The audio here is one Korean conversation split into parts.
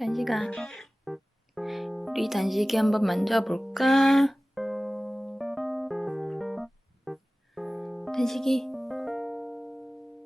단식아, 우리 단식이 한번 만져볼까? 단식이,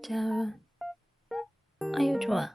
자, 아유 좋아.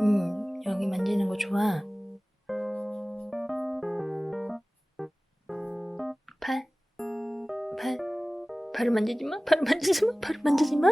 음, 여기 만지는 거 좋아. 팔, 팔, 발을 만지지 마, 발을 만지지 마, 발을 만지지 마.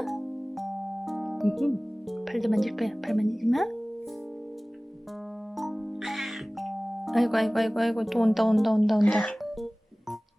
음, 발도 만질 거야, 발 만지지 마. 아이고 아이고 아이고 아이고 또 온다 온다 온다 온다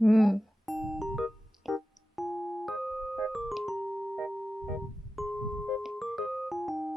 음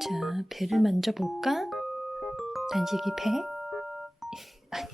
자, 배를 만져볼까? 단식이 배? 아니,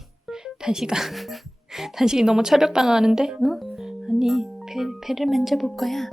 단식아. 단식이 너무 철벽방어하는데? 응? 아니, 배, 배를 만져볼 거야.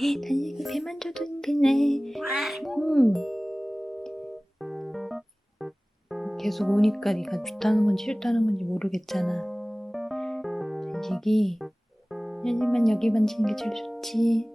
에, 단식이 배 만져도 되네. 음. 계속 오니까 네가 좋다는 건지 싫다는 건지 모르겠잖아. 단식이 하지만 여기 만지는 게 제일 좋지.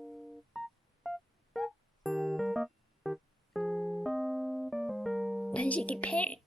단식이 배.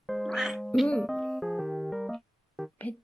음. 배.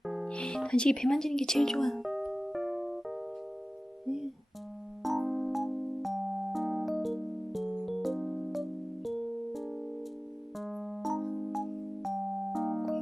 단식이 배 만지는 게 제일 좋아.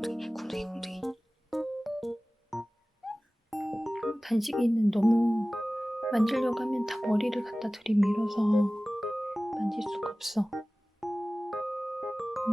곰둥이, 곰둥이, 곰둥이. 단식이는 너무 만지려고 하면 다 머리를 갖다 들이밀어서 만질 수가 없어. 음.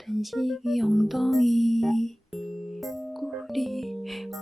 단식이 엉덩이 꼬리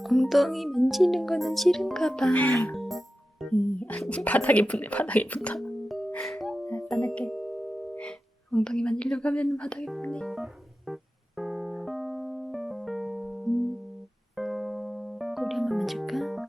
엉덩이 만지는 거는 싫은가 봐. 음, 바닥에 붙네 바닥에 붙어. 안 할게. 엉덩이 만지려고 하면 바닥에 붙네. 꼬리 한번 만질까?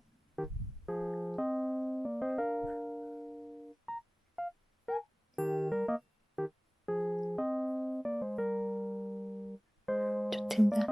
좋텐다.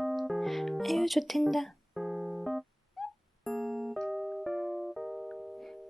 아유, 좋텐다.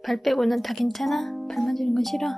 발 빼고는 다 괜찮아? 발 만지는 건 싫어?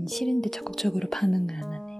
음, 싫은데 적극적으로 반응을 안 하네.